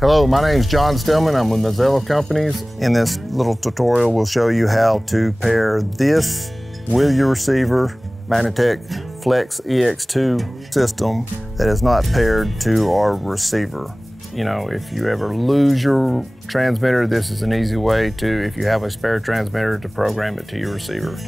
Hello, my name is John Stillman. I'm with Mazzella Companies. In this little tutorial, we'll show you how to pair this with your receiver, Magnetek Flex EX2 system that is not paired to our receiver. You know, if you ever lose your transmitter, this is an easy way to, if you have a spare transmitter, to program it to your receiver.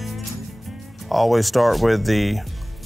Always start with the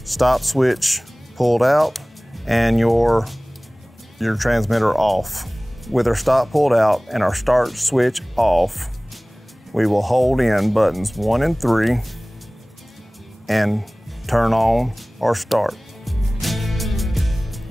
stop switch pulled out and your, your transmitter off. With our stop pulled out and our start switch off, we will hold in buttons one and three and turn on or start.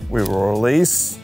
We will release.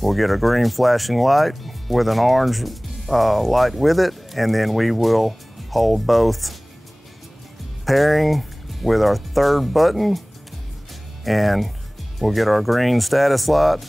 We'll get a green flashing light with an orange uh, light with it, and then we will hold both pairing with our third button, and we'll get our green status light,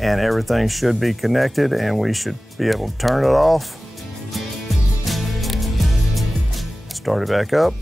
and everything should be connected, and we should be able to turn it off. Start it back up.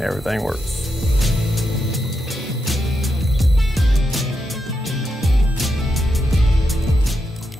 and everything works.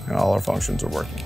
And all our functions are working.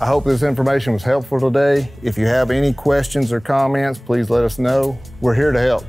I hope this information was helpful today. If you have any questions or comments, please let us know. We're here to help.